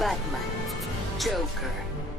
Batman, Joker.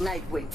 Nightwing.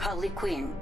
Harley Quinn.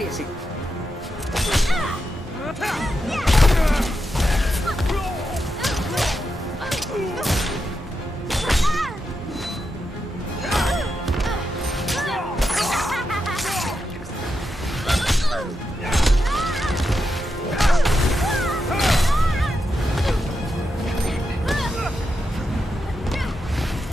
Empiecen. ¿Sigues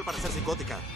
Sensual para ser psicótica.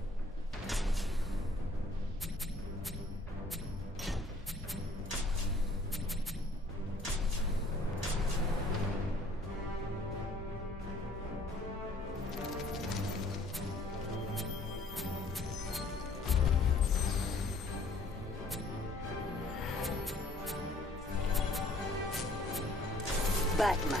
Batman.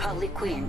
Harley Quinn.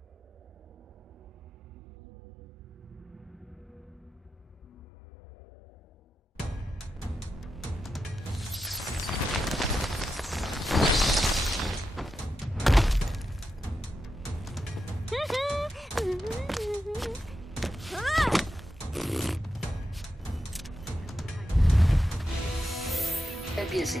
piense.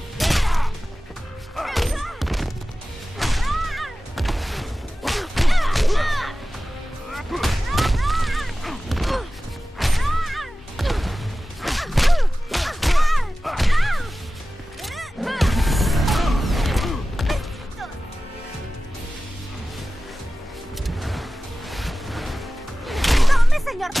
señor T.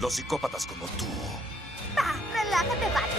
Los psicópatas como tú. Ah, relájate, Patty.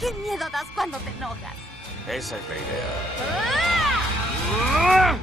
¡Qué miedo das cuando te enojas! Esa es la idea. Ah. ¡Ah!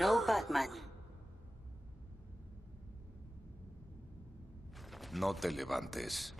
Ganó Batman. No te levantes.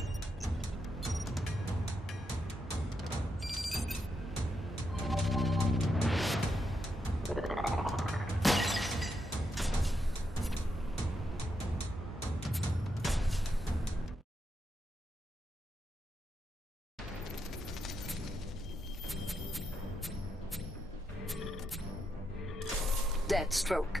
Deathstroke.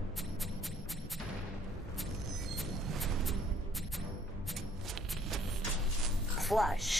Flash.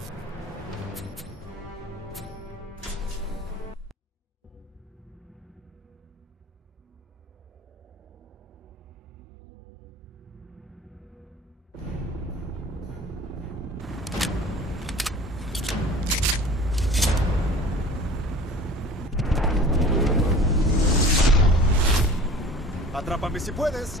Atrápame si puedes.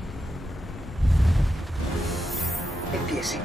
Empiece.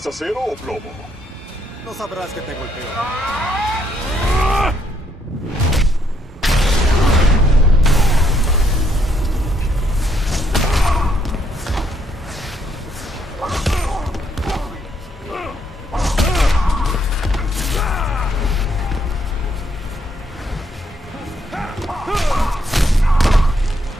¿Prefieres acero o plomo? No sabrás que te golpeo.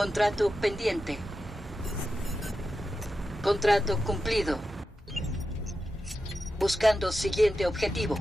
Contrato pendiente. Contrato cumplido. Buscando siguiente objetivo.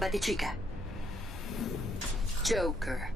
Batichica. Joker.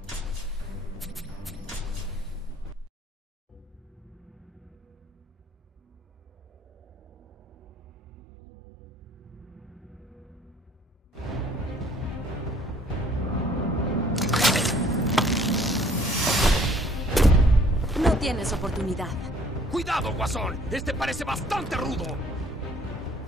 ¡Cuidado, Guasón! Este parece bastante rudo.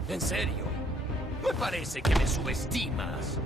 En serio, me parece que me subestimas.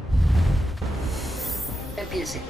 Empiece.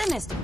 Sostén esto.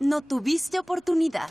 No tuviste oportunidad.